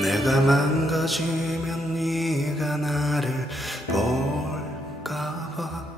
내가 망가지면 네가 나를 볼까봐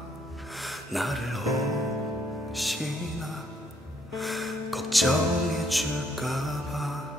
나를 혹시나 걱정해줄까봐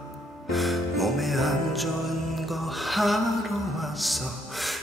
몸에 안 좋은 거 하러 왔어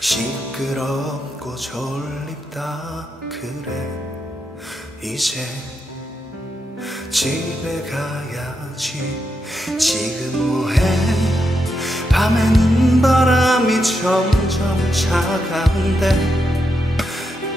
시끄럽고 졸립다 그래. 이제 집에 가야지. 지금 뭐해 밤에는 바람이 점점 차가운데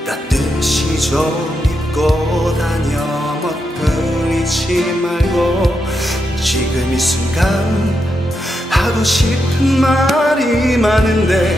따뜻이 좀 입고 다녀 멋부리지 말고 지금 이 순간 하고 싶은 말이 많은데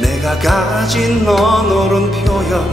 내가 가진 언어론 표현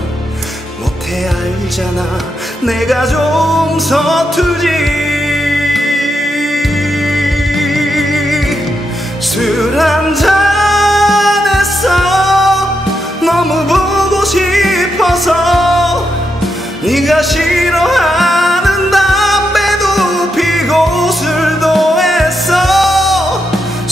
못해 알잖아. 내가 좀 서투지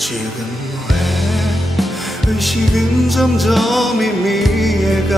지금 뭐해 의식은 점점 희미해가는데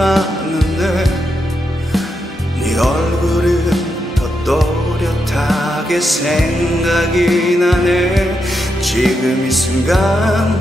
네 얼굴은 더 또렷하게 생각이 나네. 지금 이 순간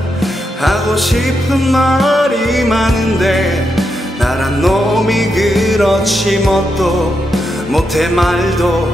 하고 싶은 말이 많은데 나란 놈이 그렇지 뭣도 못해 말도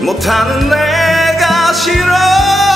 못하는 내가 싫어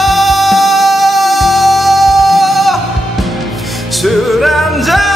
술 한잔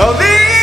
of these.